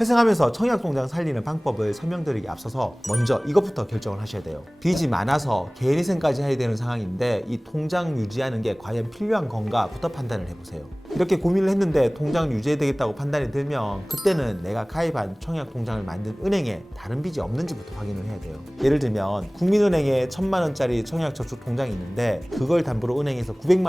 회생하면서 청약통장 살리는 방법을 설명드리기 앞서서 먼저 이것부터 결정을 하셔야 돼요. 빚이 많아서 개인회생까지 해야 되는 상황인데 이 통장 유지하는 게 과연 필요한 건가부터 판단을 해보세요. 이렇게 고민을 했는데 통장 유지해야 되겠다고 판단이 들면 그때는 내가 가입한 청약통장을 만든 은행에 다른 빚이 없는지부터 확인을 해야 돼요. 예를 들면 국민은행에 천만 원짜리 청약저축통장이 있는데 그걸 담보로 은행에서 900만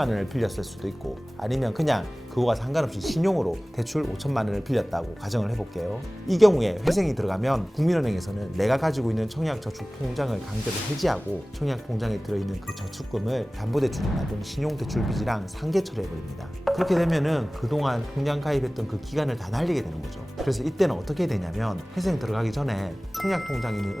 원을 빌렸을 수도 있고 아니면 그냥 그거와 상관없이 신용으로 대출 5천만 원을 빌렸다고 가정을 해볼게요. 이 경우에 회생이 들어가면 국민은행에서는 내가 가지고 있는 청약저축통장을 강제로 해지하고 청약통장에 들어있는 그 저축금을 담보대출이나 또는 신용대출 빚이랑 상계 처리해버립니다. 그렇게 되면은 그동안 통장 가입했던 그 기간을 다 날리게 되는 거죠. 그래서 이때는 어떻게 되냐면 회생 들어가기 전에 청약통장 있는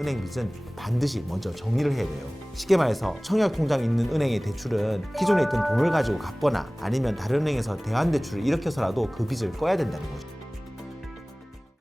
은행 빚은 반드시 먼저 정리를 해야 돼요. 쉽게 말해서 청약통장 있는 은행의 대출은 기존에 있던 돈을 가지고 갚거나 아니면 다른 은행에서 대환대 출을 일으켜서라도 그 빚을 꺼야 된다는 거죠.